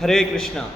హరే కృష్ణ.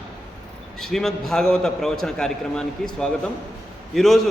శ్రీమద్ భాగవత ప్రవచన కార్యక్రమానికి స్వాగతం. ఈరోజు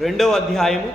రెండవ అధ్యాయము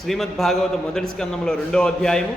శ్రీమద్ భాగవత మొదటి స్కందంలో రెండవ అధ్యాయము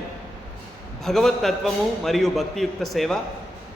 భగవత్ తత్వము మరియు భక్తియుక్త సేవ.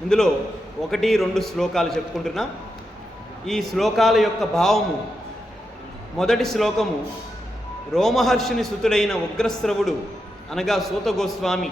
ఇందులో ఒకటి రెండు శ్లోకాలు చెప్పుకుంటున్నాం. ఈ శ్లోకాల యొక్క భావము మొదటి శ్లోకము రోమహర్షిని సుతుడైన ఉగ్రశ్రవుడు అనగా సూత గోస్వామి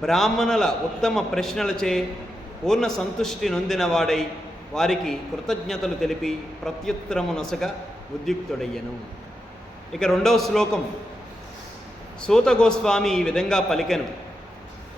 బ్రాహ్మణుల ఉత్తమ ప్రశ్నలచే పూర్ణ సంతుష్టి నొందినవాడై వారికి కృతజ్ఞతలు తెలిపి ప్రత్యుత్తరమునొసగ ఉద్యుక్తుడయ్యను. ఇక రెండవ శ్లోకం. సూత గోస్వామి ఈ విధంగా పలికెను.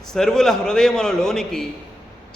సర్వుల హృదయములలోనికి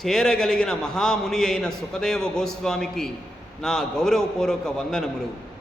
చేరగలిగిన మహాముని అయిన సుఖదేవ గోస్వామికి నా గౌరవపూర్వక వందనములు.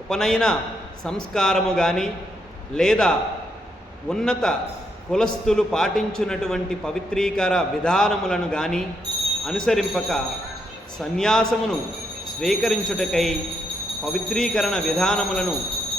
ఉపనయన సంస్కారము కానీ లేదా ఉన్నత కులస్థులు పాటించున్నటువంటి పవిత్రీకర విధానములను కానీ అనుసరింపక సన్యాసమును స్వీకరించుటకై పవిత్రీకరణ విధానములను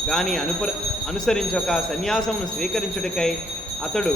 కానీ అనుప అనుసరించక సన్యాసమును స్వీకరించుటకై అతడు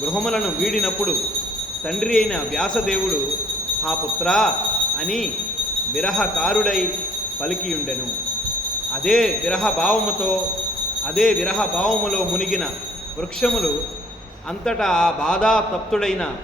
గృహములను వీడినప్పుడు తండ్రి అయిన వ్యాసదేవుడు ఆ పుత్ర అని విరహకారుడై పలికియుండెను. అదే విరహ భావముతో అదే విరహ భావములో మునిగిన వృక్షములు అంతటా ఆ బాధా తప్తుడైన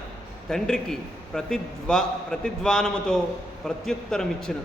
తండ్రికి ప్రతిద్వా ప్రతిధ్వానముతో ప్రత్యుత్తరమిచ్చిన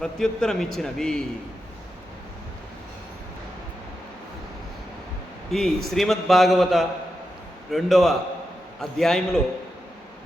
ప్రత్యుత్తరమిచ్చినవి. ఈ శ్రీమద్ భాగవత రెండవ అధ్యాయంలో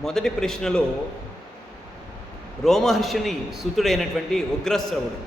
మొదటి ప్రశ్నలో రోమహర్షిని సుతుడైనటువంటి ఉగ్రశ్రవుడు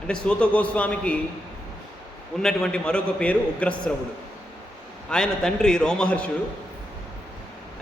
అంటే సూత గోస్వామికి ఉన్నటువంటి మరొక పేరు ఉగ్రశ్రవుడు ఆయన తండ్రి రోమహర్షుడు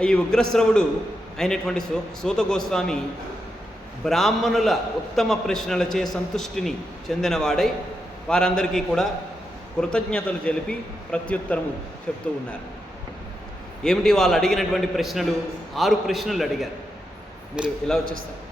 ఈ ఉగ్రశ్రవుడు అయినటువంటి సూ సూత గోస్వామి బ్రాహ్మణుల ఉత్తమ ప్రశ్నలచే సంతుష్టిని చెందినవాడై వారందరికీ కూడా కృతజ్ఞతలు తెలిపి ప్రత్యుత్తరము చెప్తూ ఉన్నారు. ఏమిటి వాళ్ళు అడిగినటువంటి ప్రశ్నలు? ఆరు ప్రశ్నలు అడిగారు. మీరు ఇలా వచ్చేస్తారు.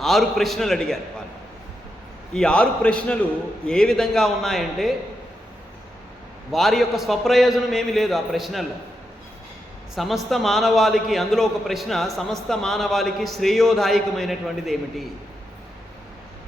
ఆరు ప్రశ్నలు అడిగారు వాళ్ళు. ఈ ఆరు ప్రశ్నలు ఏ విధంగా ఉన్నాయంటే వారి యొక్క స్వప్రయోజనం ఏమీ లేదు ఆ ప్రశ్నల్లో. సమస్త మానవాళికి అందులో ఒక ప్రశ్న సమస్త మానవాళికి శ్రేయోదాయకమైనటువంటిది ఏమిటి?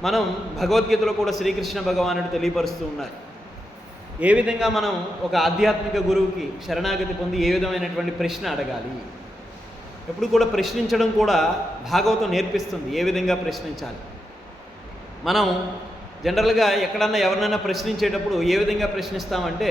మనం భగవద్గీతలో కూడా శ్రీకృష్ణ భగవానుడు తెలియపరుస్తూ ఉన్నారు. ఏ విధంగా మనం ఒక ఆధ్యాత్మిక గురువుకి శరణాగతి పొంది ఏ విధమైనటువంటి ప్రశ్న అడగాలి? ఎప్పుడు కూడా ప్రశ్నించడం కూడా భాగవతం నేర్పిస్తుంది ఏ విధంగా ప్రశ్నించాలి? మనం జనరల్గా ఎక్కడన్నా ఎవరినైనా ప్రశ్నించేటప్పుడు ఏ విధంగా ప్రశ్నిస్తామంటే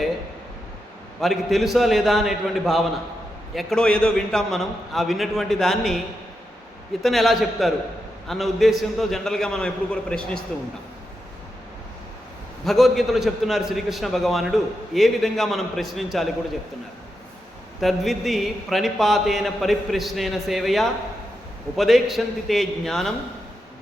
వారికి తెలుసా లేదా అనేటువంటి భావన. ఎక్కడో ఏదో వింటాం మనం ఆ విన్నటువంటి దాన్ని ఇతను ఎలా చెప్తారు అన్న ఉద్దేశంతో జనరల్గా మనం ఎప్పుడు కూడా ప్రశ్నిస్తూ ఉంటాం. భగవద్గీతలో చెప్తున్నారు శ్రీకృష్ణ భగవానుడు ఏ విధంగా మనం ప్రశ్నించాలి కూడా చెప్తున్నారు. తద్విద్ధి ప్రణిపాతేన పరిప్రశ్నేన సేవయా ఉపదేక్షంతితే జ్ఞానం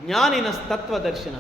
జ్ఞానినస్తత్వదర్శిన.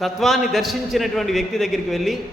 తత్వాన్ని దర్శించినటువంటి వ్యక్తి దగ్గరికి వెళ్ళి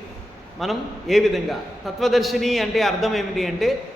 మనం ఏ విధంగా? తత్వదర్శిని అంటే అర్థం ఏమిటి అంటే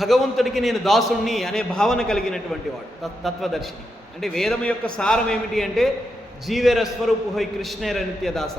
భగవంతుడికి నేను దాసుణ్ణి అనే భావన కలిగినటువంటి వాడు తత్- తత్వదర్శిని. అంటే వేదం యొక్క సారం ఏమిటి అంటే జీవేర స్వరూపు హోయ్ కృష్ణేర నిత్యదాస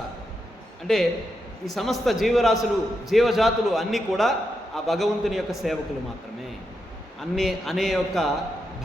అంటే ఈ సమస్త జీవరాశులు జీవజాతులు అన్నీ కూడా ఆ భగవంతుని యొక్క సేవకులు మాత్రమే. అన్ని అనే యొక్క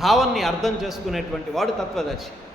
భావాన్ని అర్థం చేసుకునేటువంటి వాడు తత్వదర్శి.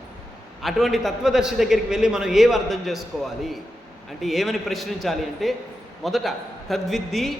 అటువంటి తత్వదర్శి దగ్గరికి వెళ్ళి మనం ఏం అర్థం చేసుకోవాలి? అంటే ఏమని ప్రశ్నించాలి అంటే మొదట తద్విద్ధి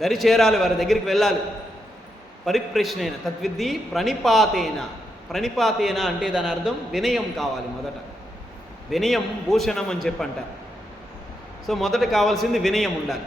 దరి చేరాలి వారి దగ్గరికి వెళ్ళాలి. పరిప్రశ్నైన తద్విద్ది ప్రణిపాతేన. ప్రణిపాతేన అంటే దాని అర్థం వినయం కావాలి మొదట. వినయం భూషణం అని చెప్పంటారు. సో మొదట కావాల్సింది వినయం ఉండాలి.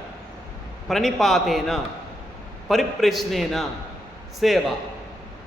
ప్రణిపాతేన పరిప్రశ్నేన సేవ.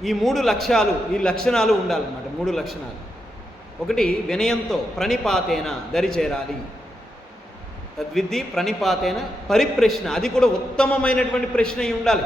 ఈ మూడు లక్ష్యాలు ఈ లక్షణాలు ఉండాలన్నమాట మూడు లక్షణాలు. ఒకటి వినయంతో ప్రణిపాతేన దరి చేరాలి. తద్విద్ధి ప్రణిపాతేన పరిప్రశ్న. అది కూడా ఉత్తమమైనటువంటి ప్రశ్న అయి ఉండాలి.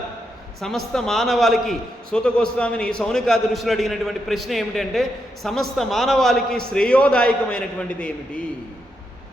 సమస్త మానవాళికి సూత గోస్వామిని సౌనికాది ఋషులు అడిగినటువంటి ప్రశ్న ఏమిటంటే సమస్త మానవాళికి శ్రేయోదాయకమైనటువంటిది ఏమిటి?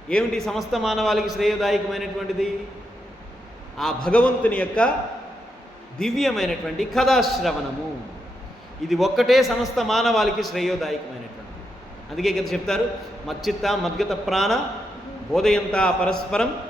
ఏమిటి సమస్త మానవాళికి శ్రేయోదాయకమైనటువంటిది? ఆ భగవంతుని యొక్క దివ్యమైనటువంటి కథాశ్రవణము. ఇది ఒక్కటే సమస్త మానవాళికి శ్రేయోదాయకమైనటువంటి అందుకే కదా చెప్తారు మచ్చిత్త మద్గత ప్రాణ బోధయంత పరస్పరం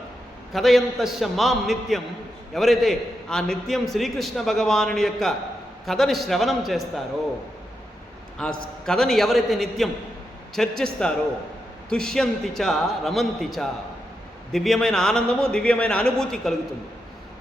కథయంతశ మాం నిత్యం. ఎవరైతే ఆ నిత్యం శ్రీకృష్ణ భగవానుని యొక్క కథని శ్రవణం చేస్తారో ఆ స్- కథని ఎవరైతే నిత్యం చర్చిస్తారో తుష్యంతి చ రమంతి చ దివ్యమైన ఆనందము దివ్యమైన అనుభూతి కలుగుతుంది.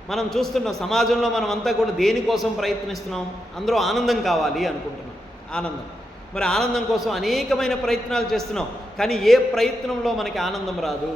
మనం చూస్తున్న సమాజంలో మనం అంతా కూడా దేనికోసం ప్రయత్నిస్తున్నాం? అందరూ ఆనందం కావాలి అనుకుంటున్నాం. ఆనందం. మరి ఆనందం కోసం అనేకమైన ప్రయత్నాలు చేస్తున్నాం. కానీ ఏ ప్రయత్నంలో మనకి ఆనందం రాదు?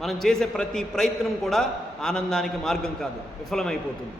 మనం చేసే ప్రతి ప్రయత్నం కూడా ఆనందానికి మార్గం కాదు. విఫలమైపోతుంది.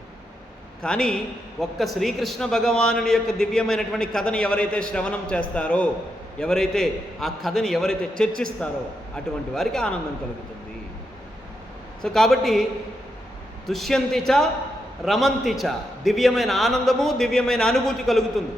కానీ ఒక్క శ్రీకృష్ణ భగవానుని యొక్క దివ్యమైనటువంటి కథను ఎవరైతే శ్రవణం చేస్తారో ఎవరైతే ఆ కథని ఎవరైతే చర్చిస్తారో అటువంటి వారికి ఆనందం కలుగుతుంది. సో కాబట్టి దుష్యంతిచ రమంతిచ రమంతి చ దివ్యమైన ఆనందము దివ్యమైన అనుభూతి కలుగుతుంది.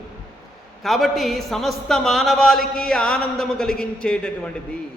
కాబట్టి సమస్త మానవాళికి ఆనందము కలిగించేటటువంటిది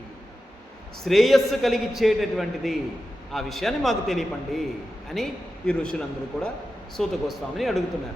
శ్రేయస్సు కలిగించేటటువంటిది ఆ విషయాన్ని మాకు తెలియపండి అని ఈ ఋషులందరూ కూడా సూత గోస్వామిని అడుగుతున్నారు.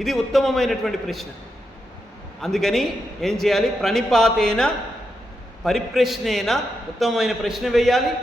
ఇది ఉత్తమమైనటువంటి ప్రశ్న. అందుకని ఏం చేయాలి? ప్రణిపాతేన పరిప్రశ్నేన ఉత్తమమైన ప్రశ్న వేయాలి.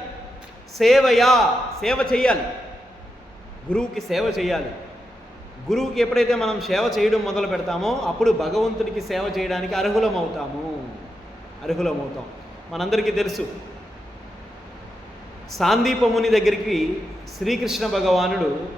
సేవయా సేవ చేయాలి. గురువుకి సేవ చేయాలి. గురువుకి ఎప్పుడైతే మనం సేవ చేయడం మొదలు పెడతామో అప్పుడు భగవంతుడికి సేవ చేయడానికి అర్హులం అవుతాము అర్హులం అవుతాం మనందరికీ తెలుసు. సాందీపముని దగ్గరికి శ్రీకృష్ణ భగవానుడు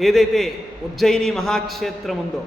ఏదైతే ఉజ్జయిని మహాక్షేత్రం ఉందో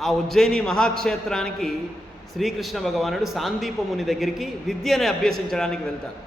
ఆ ఉజ్జయిని మహాక్షేత్రానికి శ్రీకృష్ణ భగవానుడు సాందీపముని దగ్గరికి విద్యను అభ్యసించడానికి వెళ్తారు.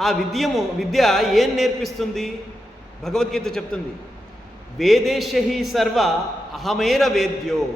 ఆ విద్యము విద్య ఏం నేర్పిస్తుంది? భగవద్గీత చెప్తుంది. వేదేశహి సర్వ అహమేర వేద్యో.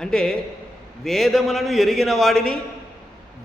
అంటే వేదములను ఎరిగిన వాడిని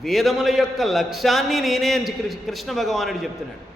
వేదముల యొక్క లక్ష్యాన్ని నేనే అని కృష్ణ భగవానుడు చెప్తున్నాడు.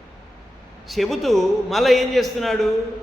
చెబుతూ మళ్ళీ ఏం చేస్తున్నాడు?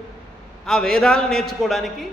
ఆ వేదాలను నేర్చుకోవడానికి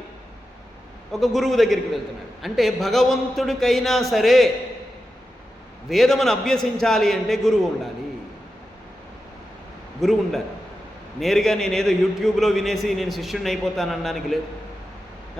ఒక గురువు దగ్గరికి వెళ్తున్నాడు. అంటే భగవంతుడికైనా సరే వేదమును అభ్యసించాలి అంటే గురువు ఉండాలి. గురువు ఉండాలి. నేరుగా నేనేదో యూట్యూబ్లో వినేసి నేను శిష్యుడిని అయిపోతాననడానికి లేదు.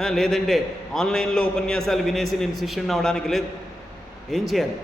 లేదంటే ఆన్లైన్లో ఉపన్యాసాలు వినేసి నేను శిష్యుడిని అవడానికి లేదు. ఏం చేయాలి?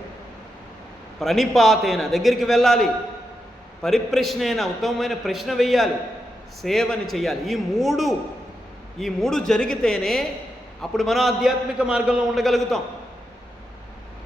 ప్రణిపాతైన దగ్గరికి వెళ్ళాలి. పరిప్రశ్నైన ఉత్తమమైన ప్రశ్న వేయాలి. సేవని చేయాలి ఈ మూడు ఈ మూడు జరిగితేనే అప్పుడు మనం ఆధ్యాత్మిక మార్గంలో ఉండగలుగుతాం.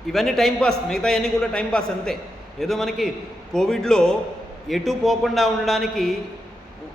ఇవన్నీ టైంపాస్ మిగతా అన్నీ కూడా టైంపాస్ అంతే. ఏదో మనకి కోవిడ్లో ఎటు పోకుండా ఉండడానికి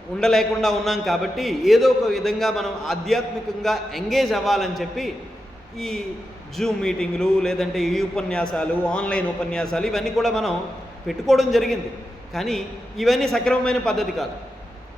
ఉండలేకుండా ఉన్నాం కాబట్టి ఏదో ఒక విధంగా మనం ఆధ్యాత్మికంగా ఎంగేజ్ అవ్వాలని చెప్పి ఈ జూమ్ మీటింగ్లు లేదంటే ఈ ఉపన్యాసాలు ఆన్లైన్ ఉపన్యాసాలు ఇవన్నీ కూడా మనం పెట్టుకోవడం జరిగింది. కానీ ఇవన్నీ సక్రమమైన పద్ధతి కాదు.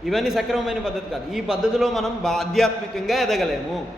ఇవన్నీ సక్రమమైన పద్ధతి కాదు. ఈ పద్ధతిలో మనం బా- ఆధ్యాత్మికంగా ఎదగలేము.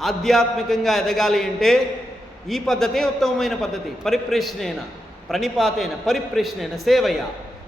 ఆధ్యాత్మికంగా ఎదగాలి అంటే ఈ పద్ధతే ఉత్తమమైన పద్ధతి. పరిప్రశ్నేన ప్రణిపాతేన పరిప్రశ్నేన సేవయ.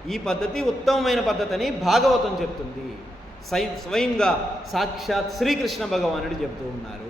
ఈ పద్ధతి ఉత్తమమైన పద్ధతి అని భాగవతం చెప్తుంది. సై స్వయంగా సాక్షాత్ శ్రీకృష్ణ భగవానుడు చెబుతూ ఉన్నారు.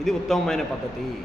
ఇది ఉత్తమమైన పద్ధతి.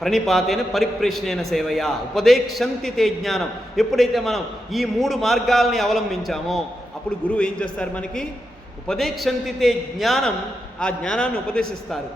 ప్రణిపాతైన పరిప్రశ్నేన సేవయ ఉపదేక్షంతి తే జ్ఞానం. ఎప్పుడైతే మనం ఈ మూడు మార్గాల్ని అవలంబించామో అప్పుడు గురువు ఏం చేస్తారు మనకి? ఉపదేక్షంతి తే జ్ఞానం ఆ జ్ఞానాన్ని ఉపదేశిస్తారు.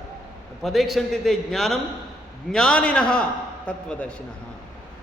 ఉపదేక్షంతి తే జ్ఞానం జ్ఞానిన తత్వదర్శిన.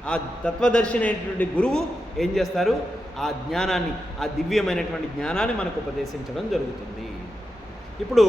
ఆ తత్వదర్శినటువంటి గురువు ఏం చేస్తారు? ఆ జ్ఞానాన్ని ఆ దివ్యమైనటువంటి జ్ఞానాన్ని మనకు ఉపదేశించడం జరుగుతుంది. ఇప్పుడు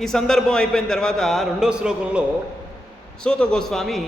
ఈ సందర్భం అయిపోయిన తర్వాత రెండో శ్లోకంలో సూత గోస్వామి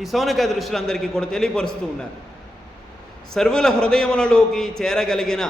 ఈ సౌనక దృష్టిలందరికీ కూడా తెలియపరుస్తూ ఉన్నారు. సర్వుల హృదయములలోకి చేరగలిగిన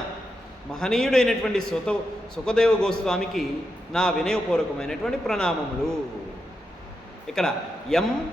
మహనీయుడైనటువంటి సుత సుఖదేవ గోస్వామికి నా వినయపూర్వకమైనటువంటి ప్రణామములు. ఇక్కడ ఎం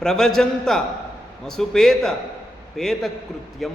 ప్రవజంత మసుపేత పేతకృత్యం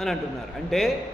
అని అంటున్నారు. అంటే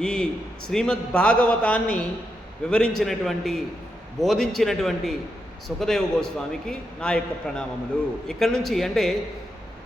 ఈ శ్రీమద్ భాగవతాన్ని వివరించినటువంటి బోధించినటువంటి సుఖదేవ గోస్వామికి నా యొక్క ప్రణామములు. ఇక్కడ నుంచి అంటే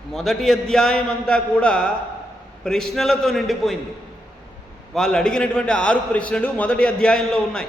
మొదటి అధ్యాయం అంతా కూడా ప్రశ్నలతో నిండిపోయింది. వాళ్ళు అడిగినటువంటి ఆరు ప్రశ్నలు మొదటి అధ్యాయంలో ఉన్నాయి.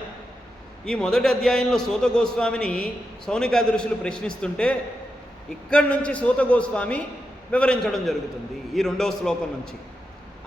ఈ మొదటి అధ్యాయంలో సూత గోస్వామిని సౌనికా ప్రశ్నిస్తుంటే ఇక్కడి నుంచి సూత గోస్వామి వివరించడం జరుగుతుంది ఈ రెండవ శ్లోకం నుంచి.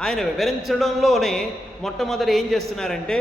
ఆయన వివరించడంలోనే మొట్టమొదటి ఏం చేస్తున్నారంటే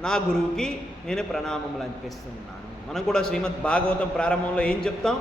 నా గురువుకి నేను ప్రణామములు అనిపిస్తున్నాను మనం కూడా శ్రీమద్ భాగవతం ప్రారంభంలో ఏం చెప్తాం?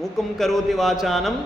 మూకం కరోతి వాచానం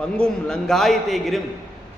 పంగుం లంగాయితే గిరిం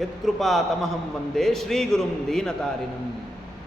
యత్కృపా తమహం వందే శ్రీ గురుం దీనతారిణం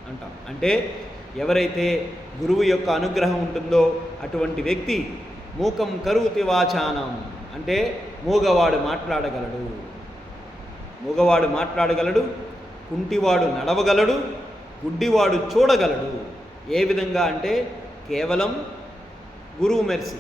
అంటాం. అంటే ఎవరైతే గురువు యొక్క అనుగ్రహం ఉంటుందో అటువంటి వ్యక్తి మూకం కరువుతి వాచానం అంటే మూగవాడు మాట్లాడగలడు. మూగవాడు మాట్లాడగలడు కుంటివాడు నడవగలడు గుడ్డివాడు చూడగలడు. ఏ విధంగా అంటే కేవలం గురువు మెర్సీ.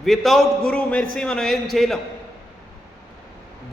వితౌట్ గురువు మెర్సీ మనం ఏం చేయలేం.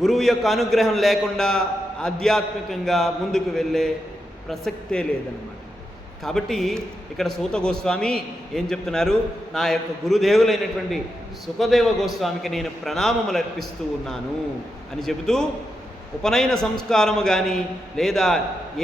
గురువు యొక్క అనుగ్రహం లేకుండా ఆధ్యాత్మికంగా ముందుకు వెళ్ళే ప్రసక్తే లేదన్నమాట. కాబట్టి ఇక్కడ సూత గోస్వామి ఏం చెప్తున్నారు? నా యొక్క గురుదేవులైనటువంటి సుఖదేవ గోస్వామికి నేను ప్రణామములు అర్పిస్తూ ఉన్నాను అని చెబుతూ ఉపనయన సంస్కారము కానీ లేదా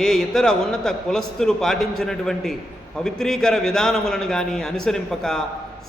ఏ ఇతర ఉన్నత కులస్థులు పాటించినటువంటి పవిత్రీకర విధానములను కానీ అనుసరింపక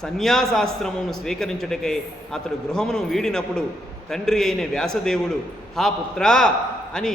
సన్యాసాశ్రమమును స్వీకరించుటకై అతడు గృహమును వీడినప్పుడు తండ్రి అయిన వ్యాసదేవుడు హా పుత్రా అని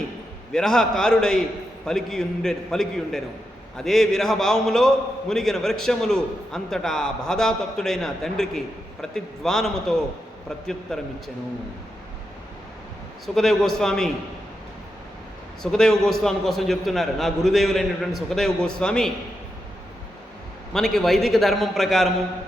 విరహకారుడై పలికి ఉండే పలికి ఉండెను. అదే విరహభావములో మునిగిన వృక్షములు అంతటా బాధాతప్తుడైన తండ్రికి ప్రతిధ్వానముతో ప్రత్యుత్తరమిచ్చెను. సుఖదేవ్ గోస్వామి సుఖదేవ్ గోస్వామి కోసం చెప్తున్నారు. నా గురుదేవులైనటువంటి సుఖదేవ్ గోస్వామి మనకి వైదిక ధర్మం ప్రకారము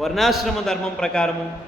వర్ణాశ్రమ ధర్మం ప్రకారము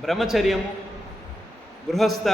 బ్రహ్మచర్యము గృహస్థ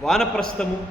వానప్రస్థము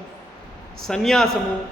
సన్యాసము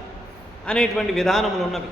అనేటువంటి విధానములు ఉన్నవి.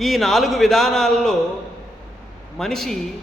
ఈ నాలుగు విధానాలలో మనిషి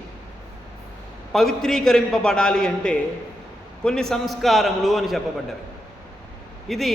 పవిత్రీకరింపబడాలి అంటే కొన్ని సంస్కారములు అని చెప్పబడ్డవి. ఇది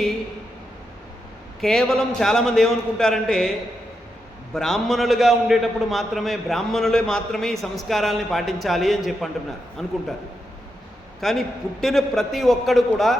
కేవలం చాలామంది ఏమనుకుంటారంటే బ్రాహ్మణులుగా ఉండేటప్పుడు మాత్రమే బ్రాహ్మణులే మాత్రమే ఈ సంస్కారాలని పాటించాలి అని చెప్పి అంటున్నారు అనుకుంటారు. కానీ పుట్టిన ప్రతి ఒక్కడు కూడా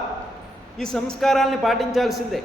ఈ సంస్కారాలని పాటించాల్సిందే.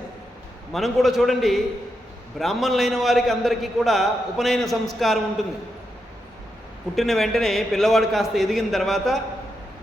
మనం కూడా చూడండి బ్రాహ్మణులైన వారికి అందరికీ కూడా ఉపనయన సంస్కారం ఉంటుంది. పుట్టిన వెంటనే పిల్లవాడు కాస్త ఎదిగిన తర్వాత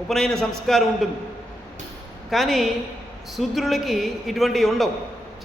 ఉపనయన సంస్కారం ఉంటుంది. కానీ శూద్రులకి ఇటువంటివి ఉండవు.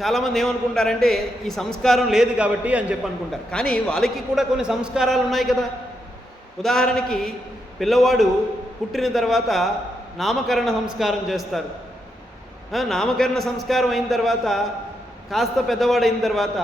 చాలామంది ఏమనుకుంటారంటే ఈ సంస్కారం లేదు కాబట్టి అని చెప్పి అనుకుంటారు. కానీ వాళ్ళకి కూడా కొన్ని సంస్కారాలు ఉన్నాయి కదా. ఉదాహరణకి పిల్లవాడు పుట్టిన తర్వాత నామకరణ సంస్కారం చేస్తారు. నామకరణ సంస్కారం అయిన తర్వాత కాస్త పెద్దవాడైన తర్వాత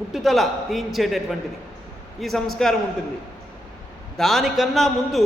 పుట్టుతల తీయించేటటువంటిది. ఈ సంస్కారం ఉంటుంది. దానికన్నా ముందు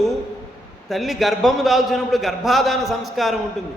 తల్లి గర్భము దాల్చినప్పుడు గర్భాధాన సంస్కారం ఉంటుంది.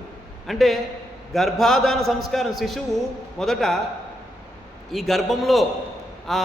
అంటే గర్భాధాన సంస్కారం శిశువు మొదట ఈ గర్భంలో ఆ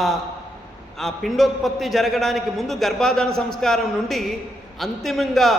ఆ పిండోత్పత్తి జరగడానికి ముందు గర్భాధాన సంస్కారం నుండి అంతిమంగా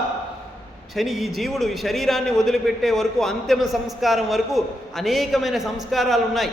శని ఈ జీవుడు ఈ శరీరాన్ని వదిలిపెట్టే వరకు అంతిమ సంస్కారం వరకు అనేకమైన సంస్కారాలు ఉన్నాయి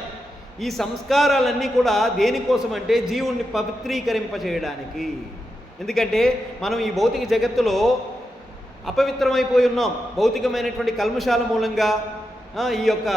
ఈ సంస్కారాలన్నీ కూడా దేనికోసం అంటే జీవుణ్ణి పవిత్రీకరింపచేయడానికి. ఎందుకంటే మనం ఈ భౌతిక జగత్తులో అపవిత్రమైపోయి ఉన్నాం. భౌతికమైనటువంటి కల్మషాల మూలంగా ఈ యొక్క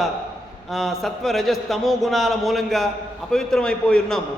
సత్వరజస్తమో సత్వ గుణాల మూలంగా అపవిత్రమైపోయి ఉన్నాము.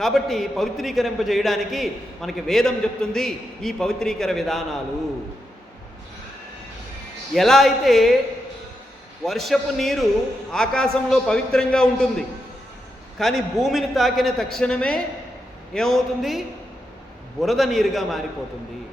కాబట్టి పవిత్రీకరింపజేయడానికి మనకి వేదం చెప్తుంది ఈ పవిత్రీకర విధానాలు. ఎలా అయితే వర్షపు నీరు ఆకాశంలో పవిత్రంగా ఉంటుంది. కానీ భూమిని తాకిన తక్షణమే ఏమవుతుంది? బురద నీరుగా మారిపోతుంది.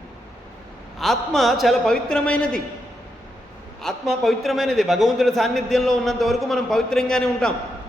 ఆత్మ చాలా పవిత్రమైనది. ఆత్మ పవిత్రమైనది. భగవంతుడి సాన్నిధ్యంలో ఉన్నంత వరకు మనం పవిత్రంగానే ఉంటాం.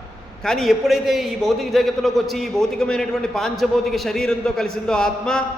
కానీ ఎప్పుడైతే ఈ భౌతిక జగత్తులోకి వచ్చి ఈ భౌతికమైనటువంటి పాంచభౌతిక శరీరంతో కలిసిందో ఆత్మ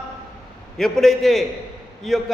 ఎప్పుడైతే ఈ యొక్క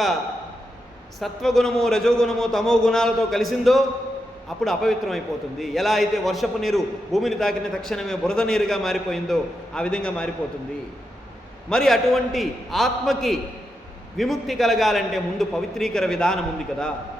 సత్వగుణము రజోగుణము తమో గుణాలతో కలిసిందో అప్పుడు అపవిత్రమైపోతుంది. ఎలా అయితే వర్షపు నీరు భూమిని తాకిన తక్షణమే బురద నీరుగా మారిపోయిందో ఆ విధంగా మారిపోతుంది. మరి అటువంటి ఆత్మకి విముక్తి కలగాలంటే ముందు పవిత్రీకర విధానం ఉంది కదా.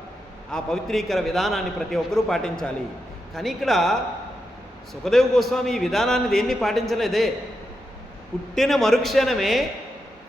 ఆ పవిత్రీకర విధానాన్ని ప్రతి ఒక్కరూ పాటించాలి. కానీ ఇక్కడ సుఖదేవ్ గోస్వామి ఈ విధానాన్ని దేన్ని పాటించలేదే? పుట్టిన మరుక్షణమే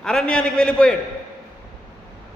అరణ్యానికి వెళ్ళిపోయాడు.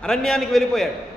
అరణ్యానికి వెళ్ళిపోయాడు.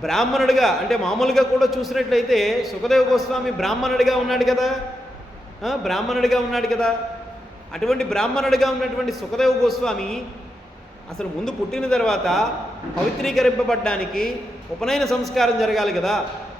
బ్రాహ్మణుడిగా అంటే మామూలుగా కూడా చూసినట్లయితే సుఖదేవ గోస్వామి బ్రాహ్మణుడిగా ఉన్నాడు కదా? బ్రాహ్మణుడిగా ఉన్నాడు కదా? అటువంటి బ్రాహ్మణుడిగా ఉన్నటువంటి సుఖదేవ గోస్వామి అసలు ముందు పుట్టిన తర్వాత పవిత్రీకరింపబడ్డానికి ఉపనయన సంస్కారం జరగాలి కదా?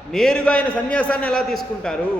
నేరుగా ఆయన సన్యాసాన్ని ఎలా తీసుకుంటారు?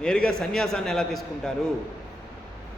నేరుగా సన్యాసాన్ని ఎలా తీసుకుంటారు?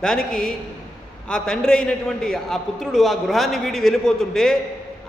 దానికి ఆ తండ్రి అయినటువంటి ఆ పుత్రుడు ఆ గృహాన్ని వీడి వెళ్ళిపోతుంటే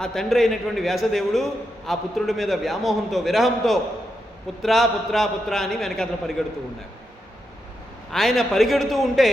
ఆ తండ్రి అయినటువంటి వ్యాసదేవుడు ఆ పుత్రుడి మీద వ్యామోహంతో విరహంతో పుత్రా పుత్రా పుత్ర అని వెనకాతలు పరిగెడుతూ ఉన్నాడు ఆయన పరిగెడుతూ ఉంటే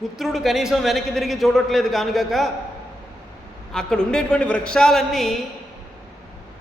పుత్రుడు కనీసం వెనక్కి తిరిగి చూడట్లేదు కానుగాక అక్కడ ఉండేటువంటి వృక్షాలన్నీ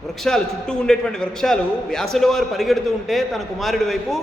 వృక్షాలు చుట్టూ ఉండేటువంటి వృక్షాలు వ్యాసుల వారు పరిగెడుతూ ఉంటే తన కుమారుడి వైపు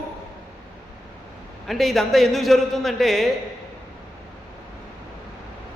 అంటే ఇదంతా ఎందుకు జరుగుతుందంటే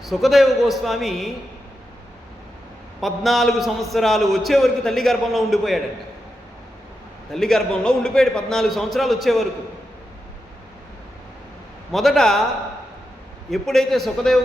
సుఖదేవ గోస్వామి పద్నాలుగు సంవత్సరాలు వచ్చే వరకు తల్లి గర్భంలో ఉండిపోయాడంట. తల్లి గర్భంలో ఉండిపోయాడు పద్నాలుగు సంవత్సరాలు వచ్చే వరకు. మొదట ఎప్పుడైతే సుఖదేవ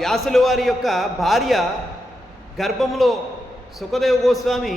వ్యాసుల వారి యొక్క భార్య గర్భంలో సుఖదేవ గోస్వామి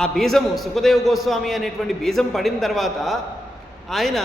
ఆ బీజము సుఖదేవ గోస్వామి అనేటువంటి బీజం పడిన తర్వాత ఆయన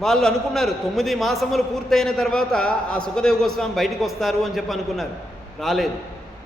వాళ్ళు అనుకున్నారు తొమ్మిది మాసములు పూర్తయిన తర్వాత ఆ సుఖదేవ గోస్వామి బయటకు వస్తారు అని చెప్పి అనుకున్నారు. రాలేదు.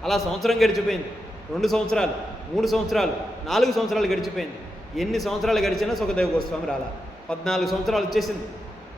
అలా సంవత్సరం గడిచిపోయింది. రెండు సంవత్సరాలు మూడు సంవత్సరాలు నాలుగు సంవత్సరాలు గడిచిపోయింది. ఎన్ని సంవత్సరాలు గడిచినా సుఖదేవ గోస్వామి రాలా. పద్నాలుగు సంవత్సరాలు వచ్చేసింది.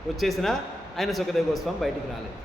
వచ్చేసినా ఆయన సుఖదేవ గోస్వామి బయటికి రాలేదు.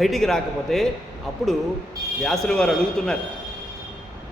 బయటికి రాకపోతే అప్పుడు వ్యాసులు వారు అడుగుతున్నారు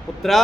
పుత్రా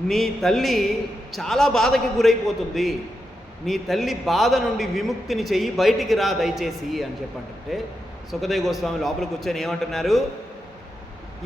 నీ తల్లి చాలా బాధకి గురైపోతుంది. నీ తల్లి బాధ నుండి విముక్తిని చెయ్యి బయటికి రా దయచేసి అని చెప్పంటే సుఖదేవ గోస్వామి లోపల కూర్చొని ఏమంటున్నారు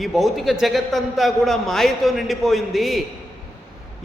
ఈ భౌతిక జగత్తంతా కూడా మాయతో నిండిపోయింది.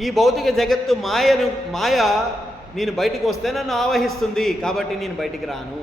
ఈ భౌతిక జగత్తు మాయను మాయ నేను బయటికి వస్తే నన్ను ఆవహిస్తుంది కాబట్టి నేను బయటికి రాను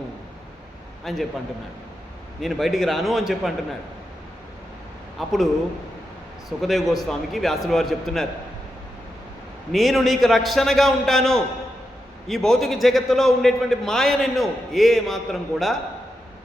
అని చెప్పి అంటున్నాడు. నేను బయటికి రాను అని చెప్పి అంటున్నాడు. అప్పుడు సుఖదేవ్ గోస్వామికి వ్యాసుల వారు చెప్తున్నారు నేను నీకు రక్షణగా ఉంటాను. ఈ భౌతిక జగత్తులో ఉండేటువంటి మాయ నిన్ను ఏ మాత్రం కూడా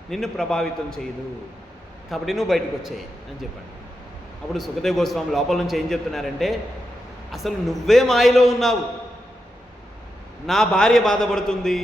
నిన్ను ప్రభావితం చేయదు. కాబట్టి నువ్వు బయటకు వచ్చేయి అని చెప్పండి. అప్పుడు సుఖదేవ్ గోస్వామి లోపల నుంచి ఏం చెప్తున్నారంటే అసలు నువ్వే మాయలో ఉన్నావు. నా భార్య బాధపడుతుంది.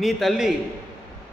నీ తల్లి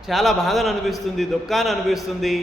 చాలా బాధను అనిపిస్తుంది దుఃఖాన్ని అనిపిస్తుంది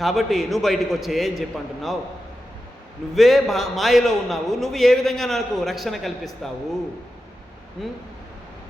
కాబట్టి నువ్వు బయటకు వచ్చేయి అని చెప్పి అంటున్నావు. నువ్వే బా మాయలో ఉన్నావు. నువ్వు ఏ విధంగా నాకు రక్షణ కల్పిస్తావు?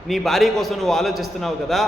నీ భార్య కోసం నువ్వు ఆలోచిస్తున్నావు కదా.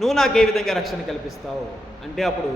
నువ్వు నాకు ఏ విధంగా రక్షణ కల్పిస్తావు? అంటే అప్పుడు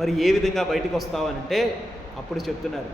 మరి ఏ విధంగా బయటకు వస్తావనంటే అప్పుడు చెప్తున్నారు.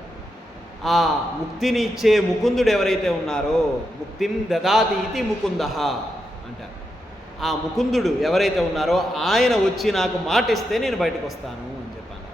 ఆ ముక్తిని ఇచ్చే ముకుందుడు ఎవరైతే ఉన్నారో ముక్తిం దదాతి ఇది ముకుంద అంటారు. ఆ ముకుందుడు ఎవరైతే ఉన్నారో ఆయన వచ్చి నాకు మాట ఇస్తే నేను బయటకు వస్తాను అని చెప్పాను.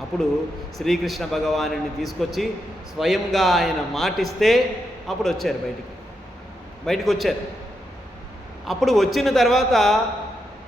అప్పుడు శ్రీకృష్ణ భగవాను తీసుకొచ్చి స్వయంగా ఆయన మాటిస్తే అప్పుడు వచ్చారు బయటికి. బయటకు వచ్చారు. అప్పుడు వచ్చిన తర్వాత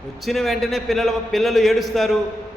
వచ్చిన వెంటనే పిల్లల పిల్లలు ఏడుస్తారు.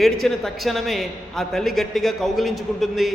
ఏడ్చిన తక్షణమే ఆ తల్లి గట్టిగా కౌగిలించుకుంటుంది.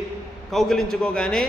కౌగిలించుకోగానే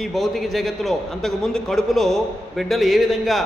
ఈ భౌతిక జగత్తులో అంతకుముందు కడుపులో బిడ్డలు ఏ విధంగా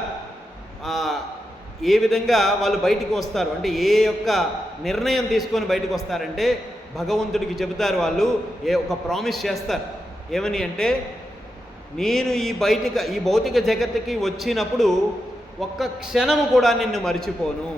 ఏ విధంగా వాళ్ళు బయటికి వస్తారు? అంటే ఏ యొక్క నిర్ణయం తీసుకొని బయటకు వస్తారంటే భగవంతుడికి చెబుతారు వాళ్ళు ఏ ఒక ప్రామిస్ చేస్తారు. ఏమని అంటే నేను ఈ బయటిక ఈ భౌతిక జగత్తుకి వచ్చినప్పుడు ఒక్క క్షణము కూడా నిన్ను మర్చిపోను.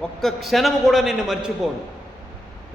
ఒక్క క్షణము కూడా నిన్ను మర్చిపోను.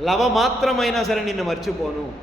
లవ మాత్రమైనా సరే నిన్ను మర్చిపోను.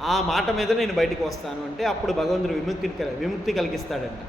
ఆ మాట మీద నేను బయటికి వస్తాను అంటే అప్పుడు భగవంతుడు విముక్తిని కల విముక్తి కలిగిస్తాడంట.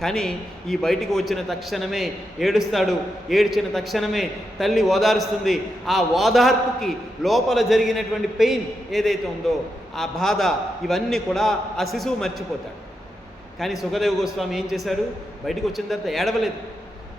కానీ ఈ బయటికి వచ్చిన తక్షణమే ఏడుస్తాడు. ఏడ్చిన తక్షణమే తల్లి ఓదారుస్తుంది. ఆ ఓదార్పుకి లోపల జరిగినటువంటి పెయిన్ ఏదైతే ఉందో ఆ బాధ ఇవన్నీ కూడా ఆ శిశువు మర్చిపోతాడు. కానీ సుఖదేవ గోస్వామి ఏం చేశాడు? బయటికి వచ్చిన తర్వాత ఏడవలేదు.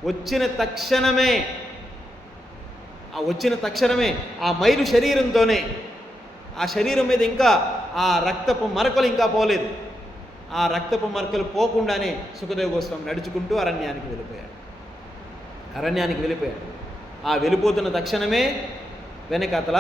వచ్చిన తక్షణమే ఆ వచ్చిన తక్షణమే ఆ మైలు శరీరంతోనే ఆ శరీరం మీద ఇంకా ఆ రక్తపు మరకలు ఇంకా పోలేదు. ఆ రక్తపు మరకలు పోకుండానే సుఖదేవ గోస్వామి నడుచుకుంటూ అరణ్యానికి వెళ్ళిపోయాడు. అరణ్యానికి వెళ్ళిపోయాడు. ఆ వెళ్ళిపోతున్న తక్షణమే వెనకతల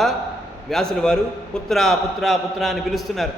వ్యాసుల వారు పుత్ర పుత్ర పుత్ర అని పిలుస్తున్నారు.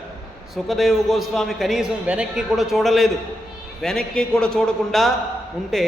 సుఖదేవ గోస్వామి కనీసం వెనక్కి కూడా చూడలేదు. వెనక్కి కూడా చూడకుండా ఉంటే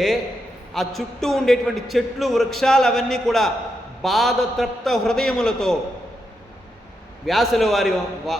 ఆ చుట్టూ ఉండేటువంటి చెట్లు వృక్షాలు అవన్నీ కూడా బాధతృప్త హృదయములతో వ్యాసుల వారి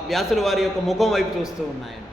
వ్యాసుల వారి యొక్క ముఖం వైపు చూస్తూ ఉన్నాయంట.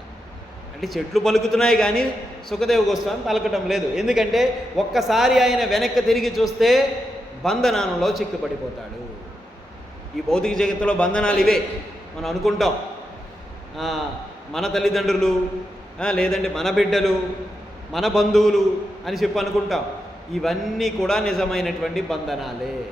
అంటే చెట్లు పలుకుతున్నాయి కానీ సుఖదేవ గోస్వామి పలకటం లేదు. ఎందుకంటే ఒక్కసారి ఆయన వెనక్కి తిరిగి చూస్తే బంధనాలలో చిక్కుపడిపోతాడు. ఈ భౌతిక జగత్తులో బంధనాలు ఇవే. మనం అనుకుంటాం. మన తల్లిదండ్రులు లేదంటే మన బిడ్డలు మన బంధువులు అని చెప్పి అనుకుంటాం. ఇవన్నీ కూడా నిజమైనటువంటి బంధనాలే.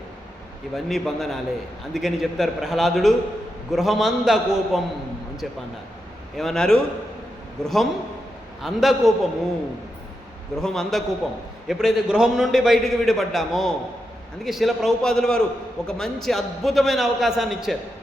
ఇవన్నీ బంధనాలే. అందుకని చెప్తారు ప్రహ్లాదుడు గృహమంద కోపం అని చెప్పన్నారు. ఏమన్నారు? గృహం అందకోపము. గృహం అందకోపం. ఎప్పుడైతే గృహం నుండి బయటికి విడిపడ్డామో అందుకే శిల ప్రభుపాదుల వారు ఒక మంచి అద్భుతమైన అవకాశాన్ని ఇచ్చారు.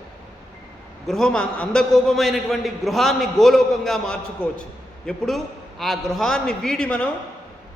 గృహం అందకోపమైనటువంటి గృహాన్ని గోలోకంగా మార్చుకోవచ్చు. ఎప్పుడు? ఆ గృహాన్ని వీడి మనం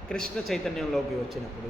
కృష్ణ చైతన్యంలోకి వచ్చినప్పుడు.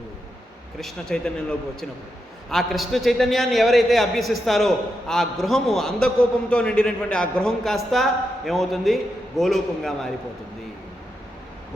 కృష్ణ చైతన్యంలోకి వచ్చినప్పుడు. ఆ కృష్ణ చైతన్యాన్ని ఎవరైతే అభ్యసిస్తారో ఆ గృహము అందకోపంతో నిండినటువంటి ఆ గృహం కాస్త ఏమవుతుంది? గోలోకంగా మారిపోతుంది.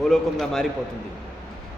గోలోకంగా మారిపోతుంది.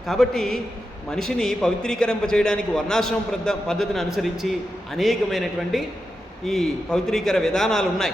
కాబట్టి మనిషిని పవిత్రీకరింప చేయడానికి వర్ణాశ్రమ పద్ధ పద్ధతిని అనుసరించి అనేకమైనటువంటి ఈ పవిత్రీకర విధానాలు ఉన్నాయి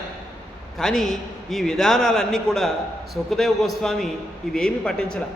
కానీ ఈ విధానాలన్నీ కూడా సుఖదేవ గోస్వామి ఇవేమి పాటించలే.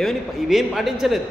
ఏమని ఇవేం పాటించలేదు.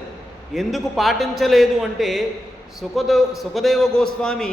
ఎందుకు పాటించలేదు అంటే సుఖదేవ్ సుఖదేవ గోస్వామి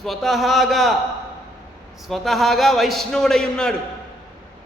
స్వతహాగా స్వతహాగా వైష్ణవుడై ఉన్నాడు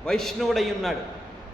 వైష్ణవుడై ఉన్నాడు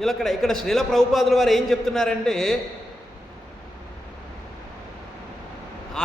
ఇలా ఇక్కడ ఇక్కడ శ్రీల ప్రభుపాదుల వారు ఏం చెప్తున్నారంటే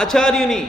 ఆచార్యుని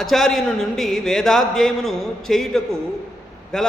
ఆచార్యుని నుండి వేదాధ్యయమును చేయుటకు గల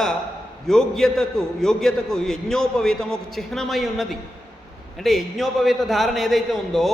యోగ్యతకు యోగ్యతకు యజ్ఞోపవీతం ఒక చిహ్నమై ఉన్నది. అంటే యజ్ఞోపవీత ధారణ ఏదైతే ఉందో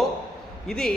ఇది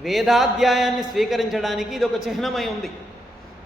వేదాధ్యాయాన్ని స్వీకరించడానికి ఇది ఒక చిహ్నమై ఉంది.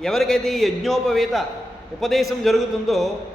ఎవరికైతే ఈ యజ్ఞోపవేత ఉపదేశం జరుగుతుందో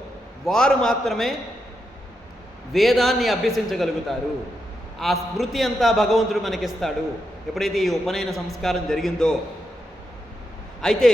వారు మాత్రమే వేదాన్ని అభ్యసించగలుగుతారు. ఆ స్మృతి అంతా భగవంతుడు మనకిస్తాడు. ఎప్పుడైతే ఈ ఉపనయన సంస్కారం జరిగిందో. అయితే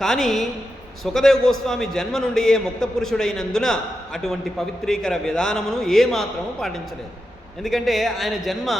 కానీ సుఖదేవ గోస్వామి జన్మ నుండి ఏ ముక్త పురుషుడైనందున అటువంటి పవిత్రీకర విధానమును ఏ మాత్రము పాటించలేదు. ఎందుకంటే ఆయన జన్మ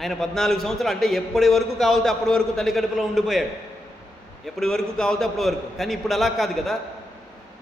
ఆయన పద్నాలుగు సంవత్సరాలు అంటే ఎప్పటి వరకు కావాలితే అప్పటి వరకు తల్లి కడుపులో ఉండిపోయాడు. ఎప్పటి వరకు కావాలితే అప్పటి వరకు. కానీ ఇప్పుడు అలా కాదు కదా.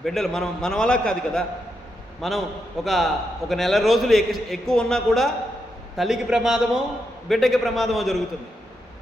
బిడ్డలు మనం మనం అలా కాదు కదా. మనం ఒక ఒక నెల రోజులు ఎక్కువ ఉన్నా కూడా తల్లికి ప్రమాదమో బిడ్డకి ప్రమాదమో జరుగుతుంది.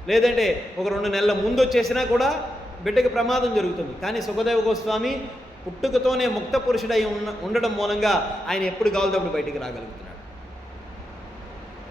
లేదంటే ఒక రెండు నెలల ముందు వచ్చేసినా కూడా బిడ్డకి ప్రమాదం జరుగుతుంది. కానీ సుఖదేవ గోస్వామి పుట్టుకతోనే ముక్త పురుషుడై ఉన్న ఉండడం మూలంగా ఆయన ఎప్పుడు కావాలితే అప్పుడు బయటికి రాగలుగుతున్నాడు.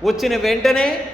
వచ్చిన వెంటనే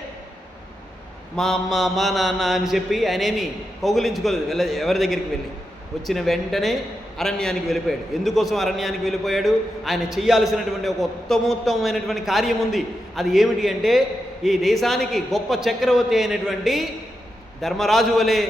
మా అమ్మ మా నాన్న అని చెప్పి ఆయన ఏమి కౌగులించుకోలేదు. వెళ్ళ ఎవరి దగ్గరికి వెళ్ళి. వచ్చిన వెంటనే అరణ్యానికి వెళ్ళిపోయాడు. ఎందుకోసం అరణ్యానికి వెళ్ళిపోయాడు? ఆయన చేయాల్సినటువంటి ఒక ఉత్తమోత్తమైనటువంటి కార్యం ఉంది. అది ఏమిటి అంటే ఈ దేశానికి గొప్ప చక్రవర్తి అయినటువంటి ధర్మరాజు వలె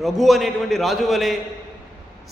రఘు అనేటువంటి రాజు వలె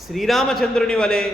శ్రీరామచంద్రుని వలె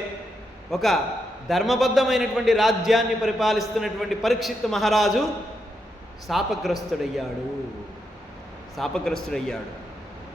ఒక ధర్మబద్ధమైనటువంటి రాజ్యాన్ని పరిపాలిస్తున్నటువంటి పరీక్షిత్ మహారాజు శాపగ్రస్తుడయ్యాడు. శాపగ్రస్తుడయ్యాడు.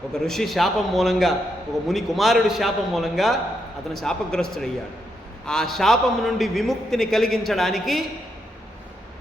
ఒక ఋషి శాపం మూలంగా ఒక ముని కుమారుడి శాపం మూలంగా అతను శాపగ్రస్తుడయ్యాడు. ఆ శాపం నుండి విముక్తిని కలిగించడానికి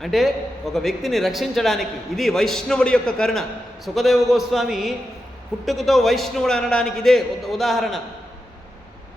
అంటే ఒక వ్యక్తిని రక్షించడానికి ఇది వైష్ణవుడి యొక్క కరుణ. సుఖదేవ గోస్వామి పుట్టుకతో వైష్ణవుడు అనడానికి ఇదే ఉదాహరణ.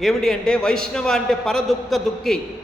ఏమిటి అంటే వైష్ణవ అంటే పరదుఃఖ దుఃఖి.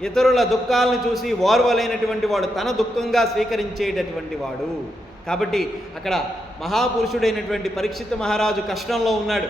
ఇతరుల దుఃఖాలను చూసి ఓర్వలైనటువంటి వాడు తన దుఃఖంగా స్వీకరించేటటువంటి వాడు. కాబట్టి అక్కడ మహాపురుషుడైనటువంటి పరీక్షిత మహారాజు కష్టంలో ఉన్నాడు.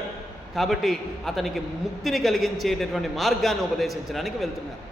కాబట్టి అతనికి ముక్తిని కలిగించేటటువంటి మార్గాన్ని ఉపదేశించడానికి వెళ్తున్నారు.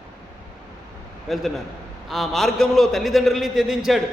వెళ్తున్నారు. ఆ మార్గంలో తల్లిదండ్రుల్ని త్యజించాడు.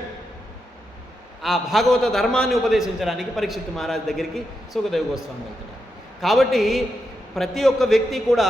ఆ భాగవత ధర్మాన్ని ఉపదేశించడానికి పరీక్షిత్ మహారాజ్ దగ్గరికి సుఖదేవ గోస్వామి వెళ్తున్నారు. కాబట్టి ప్రతి ఒక్క వ్యక్తి కూడా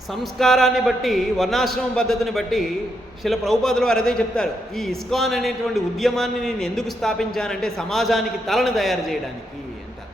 సంస్కారాన్ని బట్టి వర్ణాశ్రమం పద్ధతిని బట్టి శిల ప్రభుపాదులు వారు అదే చెప్తారు. ఈ ఇస్కాన్ అనేటువంటి ఉద్యమాన్ని నేను ఎందుకు స్థాపించానంటే సమాజానికి తలను తయారు చేయడానికి అంటారు.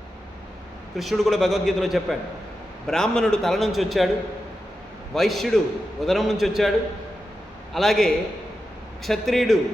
కృష్ణుడు కూడా భగవద్గీతలో చెప్పాడు. బ్రాహ్మణుడు తల నుంచి వచ్చాడు. వైశ్యుడు ఉదరం నుంచి వచ్చాడు. అలాగే క్షత్రియుడు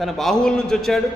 తన బాహువుల నుంచి వచ్చాడు.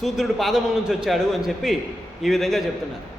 శూద్రుడు పాదముల నుంచి వచ్చాడు అని చెప్పి ఈ విధంగా చెప్తున్నారు.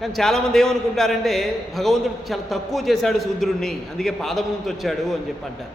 కానీ చాలామంది ఏమనుకుంటారంటే భగవంతుడు చాలా తక్కువ చేశాడు శూద్రుణ్ణి అందుకే పాదముతో వచ్చాడు అని చెప్పి అంటారు.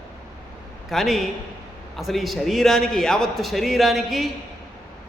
కానీ అసలు ఈ శరీరానికి యావత్తు శరీరానికి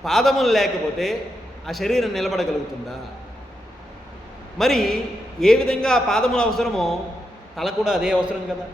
పాదములు లేకపోతే ఆ శరీరం నిలబడగలుగుతుందా? మరి ఏ విధంగా ఆ పాదములు అవసరమో తల కూడా అదే అవసరం కదా.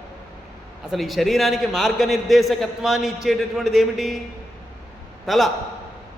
అసలు ఈ శరీరానికి మార్గనిర్దేశకత్వాన్ని ఇచ్చేటటువంటిది ఏమిటి? తల.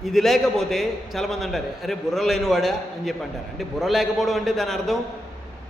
ఇది లేకపోతే చాలామంది అంటారు అరే బుర్ర లేనివాడా? అని చెప్పి అంటారు. అంటే బుర్ర లేకపోవడం అంటే దాని అర్థం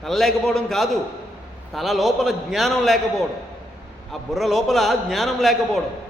తల లేకపోవడం కాదు తల లోపల జ్ఞానం లేకపోవడం. ఆ బుర్ర లోపల జ్ఞానం లేకపోవడం.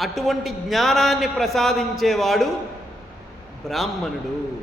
అటువంటి జ్ఞానాన్ని ప్రసాదించేవాడు బ్రాహ్మణుడు.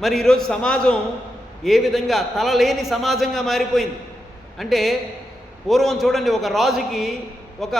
మరి ఈరోజు సమాజం ఏ విధంగా తల లేని సమాజంగా మారిపోయింది? అంటే పూర్వం చూడండి ఒక రాజుకి ఒక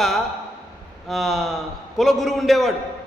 కుల కులగురువు ఉండేవాడు.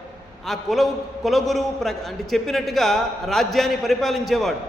ఆ కుల కులగురువు ప్ర అంటే చెప్పినట్టుగా రాజ్యాన్ని పరిపాలించేవాడు.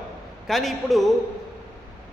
కానీ ఇప్పుడు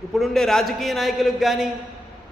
ఇప్పుడుండే రాజకీయ నాయకులకు కానీ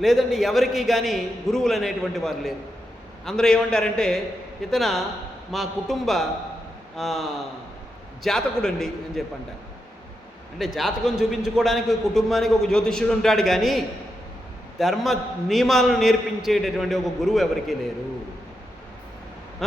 లేదంటే ఎవరికి కానీ గురువులు అనేటువంటి వారు లేరు. అందరూ ఏమంటారంటే ఇతన మా కుటుంబ జాతకుడండి అని చెప్పంటారు. అంటే జాతకం చూపించుకోవడానికి కుటుంబానికి ఒక జ్యోతిష్యుడు ఉంటాడు కానీ ధర్మ నియమాలను నేర్పించేటటువంటి ఒక గురువు ఎవరికీ లేరు.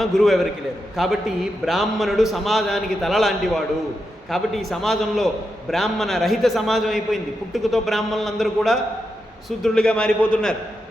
గురువు ఎవరికి లేరు. కాబట్టి బ్రాహ్మణుడు సమాజానికి తల లాంటివాడు. కాబట్టి ఈ సమాజంలో బ్రాహ్మణ రహిత సమాజం అయిపోయింది. పుట్టుకతో బ్రాహ్మణులందరూ కూడా శూద్రులుగా మారిపోతున్నారు.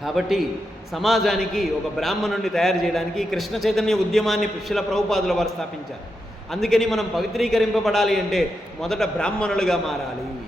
కాబట్టి సమాజానికి ఒక బ్రాహ్మణుడిని తయారు చేయడానికి కృష్ణ చైతన్య ఉద్యమాన్ని శిల ప్రభుపాదుల వారు స్థాపించారు. అందుకని మనం పవిత్రీకరింపబడాలి అంటే మొదట బ్రాహ్మణులుగా మారాలి.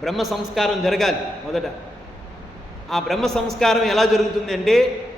బ్రహ్మ సంస్కారం జరగాలి మొదట. ఆ బ్రహ్మ సంస్కారం ఎలా జరుగుతుంది అంటే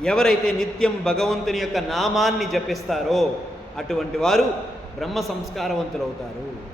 ఎవరైతే నిత్యం భగవంతుని యొక్క నామాన్ని జపిస్తారో అటువంటి వారు బ్రహ్మ సంస్కారవంతులవుతారు.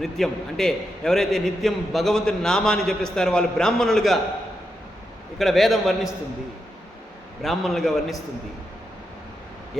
నిత్యం అంటే ఎవరైతే నిత్యం భగవంతుని నామాన్ని జపిస్తారో వాళ్ళు బ్రాహ్మణులుగా ఇక్కడ వేదం వర్ణిస్తుంది. బ్రాహ్మణులుగా వర్ణిస్తుంది.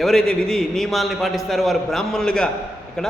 ఎవరైతే విధి నియమాల్ని పాటిస్తారో వారు బ్రాహ్మణులుగా ఇక్కడ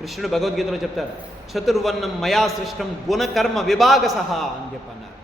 కృష్ణుడు భగవద్గీతలో చెప్తారు. చతుర్వర్ణం మయా సృష్టం గుణకర్మ విభాగ సహా అని చెప్పన్నారు.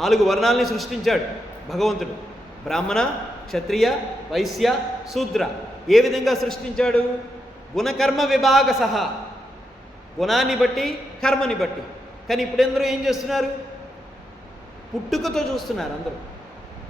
నాలుగు వర్ణాలని సృష్టించాడు భగవంతుడు. బ్రాహ్మణ క్షత్రియ వైశ్య శూద్ర. ఏ విధంగా సృష్టించాడు? గుణకర్మ విభాగ సహా గుణాన్ని బట్టి కర్మని బట్టి. కానీ ఇప్పుడు అందరూ ఏం చేస్తున్నారు? పుట్టుకతో చూస్తున్నారు అందరూ.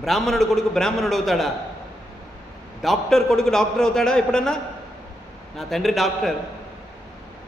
బ్రాహ్మణుడు కొడుకు బ్రాహ్మణుడు అవుతాడా? డాక్టర్ కొడుకు డాక్టర్ అవుతాడా ఎప్పుడన్నా? నా తండ్రి డాక్టర్.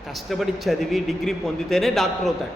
కష్టపడి చదివి డిగ్రీ పొందితేనే డాక్టర్ అవుతాడు.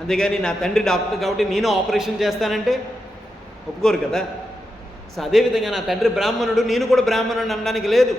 అంతేగాని నా తండ్రి డాక్టర్ కాబట్టి నేను ఆపరేషన్ చేస్తానంటే ఒప్పుకోరు కదా? సో అదేవిధంగా నా తండ్రి బ్రాహ్మణుడు నేను కూడా బ్రాహ్మణుడు అనడానికి లేదు.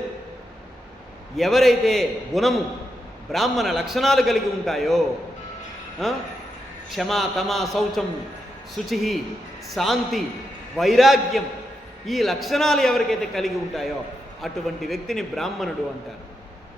ఎవరైతే గుణము బ్రాహ్మణ లక్షణాలు కలిగి ఉంటాయో క్షమా తమా శౌచం శుచి శాంతి వైరాగ్యం ఈ లక్షణాలు ఎవరికైతే కలిగి ఉంటాయో అటువంటి వ్యక్తిని బ్రాహ్మణుడు అంటారు.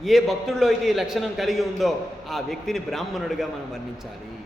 ఏ భక్తుల్లో అయితే ఈ లక్షణం కలిగి ఉందో ఆ వ్యక్తిని బ్రాహ్మణుడిగా మనం వర్ణించాలి.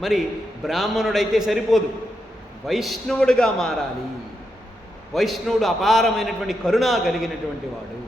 మరి బ్రాహ్మణుడైతే సరిపోదు. వైష్ణవుడిగా మారాలి. వైష్ణవుడు అపారమైనటువంటి కరుణ కలిగినటువంటి వాడు.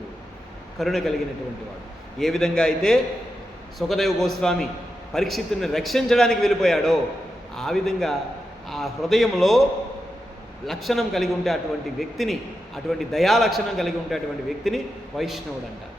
కరుణ కలిగినటువంటి వాడు. ఏ విధంగా అయితే సుఖదేవ గోస్వామి పరీక్షితుని రక్షించడానికి వెళ్ళిపోయాడో ఆ విధంగా ఆ హృదయంలో లక్షణం కలిగి ఉంటే అటువంటి వ్యక్తిని అటువంటి దయా లక్షణం కలిగి ఉంటే అటువంటి వ్యక్తిని వైష్ణవుడు అంటారు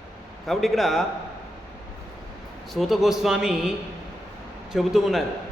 కాబట్టి ఇక్కడ సూత గోస్వామి చెబుతూ ఉన్నారు.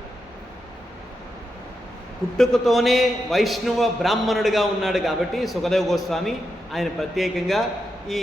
పుట్టుకతోనే వైష్ణవ బ్రాహ్మణుడిగా ఉన్నాడు కాబట్టి సుఖదేవ్ గోస్వామి ఆయన ప్రత్యేకంగా ఈ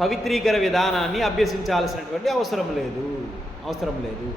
పవిత్రీకర విధానాన్ని అభ్యసించాల్సినటువంటి అవసరం లేదు. అవసరం లేదు.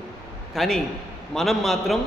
కానీ మనం మాత్రం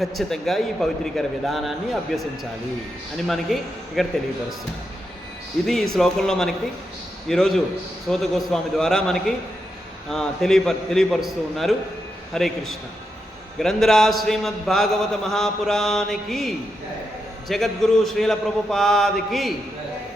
ఖచ్చితంగా ఈ పవిత్రీకర విధానాన్ని అభ్యసించాలి అని మనకి ఇక్కడ తెలియపరుస్తుంది ఇది ఈ శ్లోకంలో మనకి ఈరోజు సోత గోస్వామి ద్వారా మనకి తెలియపరు తెలియప తెలియపరుస్తూ ఉన్నారు. హరే కృష్ణ. గ్రంథరా శ్రీమద్ భాగవత మహాపురాణికి జగద్గురు శ్రీల ప్రభుపాదికి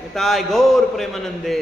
నితాయ్ గౌర్ ప్రేమనందే.